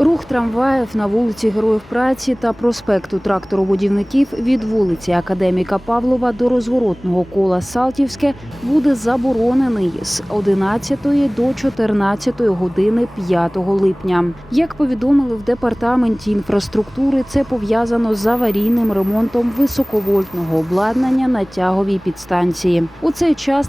Рух трамваїв на вулиці Героїв Праці та проспекту тракторобудівників від вулиці Академіка Павлова до розворотного кола Салтівське буде заборонений з 11 до 14 години 5 липня. Як повідомили в департаменті інфраструктури, це пов'язано з аварійним ремонтом високовольтного обладнання на тяговій підстанції. У цей час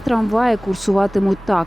трамваї курсуватимуть так.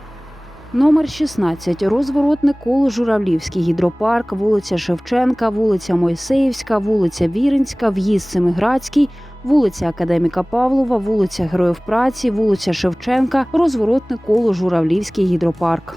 Номер 16. Розворотне коло Журавлівський гідропарк, вулиця Шевченка, вулиця Мойсеївська, вулиця Віринська, в'їзд Семиградський, вулиця Академіка Павлова, вулиця Героїв Праці, вулиця Шевченка, розворотне коло Журавлівський гідропарк.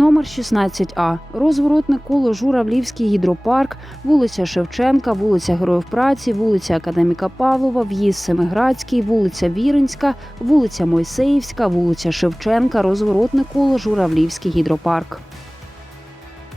Номер 16А. Розворотне коло Журавлівський гідропарк, вулиця Шевченка, вулиця Героїв Праці, вулиця Академіка Павлова, в'їзд Семиградський, вулиця Віринська, вулиця Мойсеївська, вулиця Шевченка, розворотне коло Журавлівський гідропарк.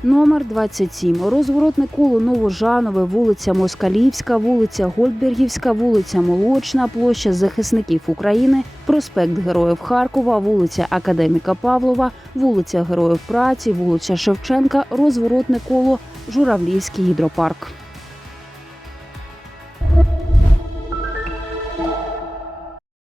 Номер 27. Розворотне коло Новожанове, вулиця Москалівська, вулиця Гольдбергівська, вулиця Молочна, площа Захисників України, проспект Героїв Харкова, вулиця Академіка Павлова, вулиця Героїв Праці, вулиця Шевченка, розворотне коло Журавлівський гідропарк.